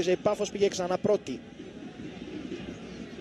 κέρδισε η Πάφος, πήγε ξανά πρώτη.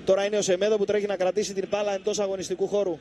Τώρα είναι ο Σεμέδο που τρέχει να κρατήσει την μπάλα εντός αγωνιστικού χώρου.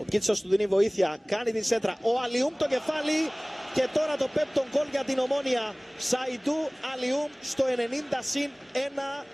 Ο Κίτσος του δίνει βοήθεια, κάνει την σέντρα. Ο Αλιούμ το κεφάλι και τώρα το πέπτον γκολ για την Ομόνια. Σαϊντού Αλιούμ στο 90 συν 1.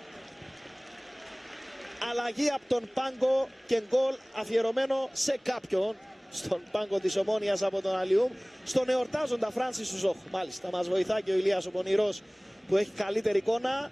Αλλαγή από τον Πάγκο και γκολ αφιερωμένο σε κάποιον στον πάγκο της Ομόνιας από τον Αλιούμ. Στον εορτάζοντα Φράνσις Σουζόχ. Μάλιστα μας βοηθά και ο Ηλίας ο Πονηρός που έχει καλύτερη εικόνα.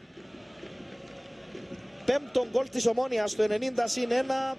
Πέμπτον γκολ της Ομόνιας στο 90 συν 1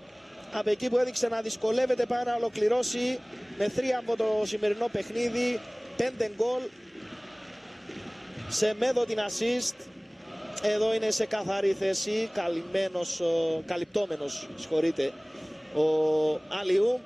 από εκεί που έδειξε να δυσκολεύεται πάει να ολοκληρώσει με θρίαμβο το σημερινό παιχνίδι. Πέντε γκολ σε μέδο την assist. Εδώ είναι σε καθαρή θέση, καλυμμένος, καλυπτόμενος, συγχωρείτε, ο Αλιούμ.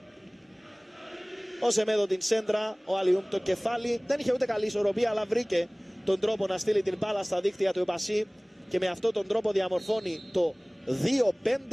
Ο Σεμέδο την σέντρα, ο Αλιούμ το κεφάλι. Δεν είχε ούτε καλή ισορροπία, αλλά βρήκε τον τρόπο να στείλει την μπάλα στα δίκτυα του Επασί και με αυτόν τον τρόπο διαμορφώνει το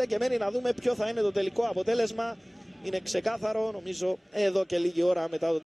2-5 και μένει να δούμε ποιο θα είναι το τελικό αποτέλεσμα. Είναι ξεκάθαρο, νομίζω, εδώ και λίγη ώρα μετά το